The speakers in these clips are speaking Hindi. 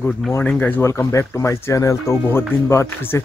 Good morning guys welcome back to my channel तो बहुत दिन बाद फिर से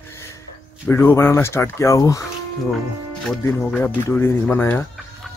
वीडियो बनाना स्टार्ट किया हो। तो बहुत दिन हो गया वीडियो नहीं बनाया।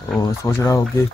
और सोच रहा हूँ कि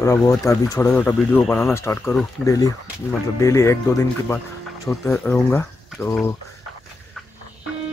थोड़ा बहुत अभी छोटा छोटा वीडियो बनाना स्टार्ट करूँ डेली मतलब डेली एक दो दिन के बाद छोड़ते रहूँगा। तो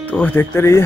तो देखते रहिए।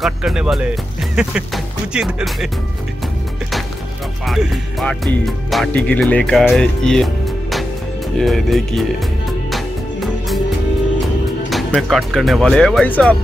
कट करने वाले। कुछ ही देर में। पार्टी पार्टी पार्टी के लिए लेकर आए। ये ये देखिए। मैं कट करने वाले हैं भाई साहब।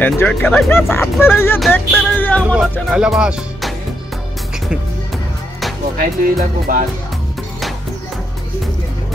एंजॉय करेंगे साथ में रहिए देखते रहिए हमारा channel Labas. Một hai tuy là của bạn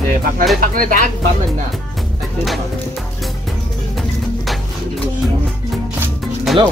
Để bạc này đi, Hello.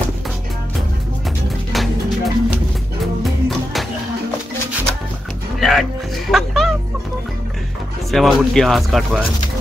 सेवा उठ के हाथ काट रहा है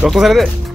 डॉक्टर सर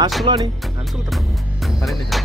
दे हाँ सुनो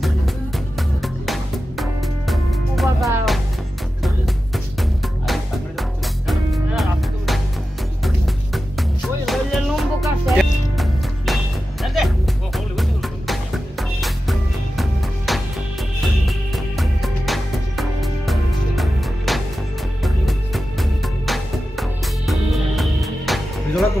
सुनो तो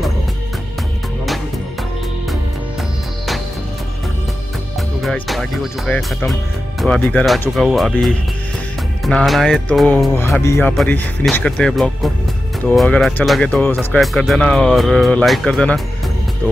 अरे तो गाइस पार्टी हो चुका है, ख़त्म। तो अभी घर आ चुका हूँ, अभी नहाना है तो अभी यहाँ पर ही फिनिश करते हैं ब्लॉग को। तो अगर अच्छा लगे तो सब्सक्राइब कर देना और लाइक कर देना। तो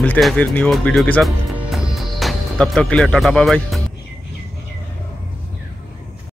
मिलते हैं फिर न्यू वीडियो के साथ। तब तक के लिए टाटा बाय बाय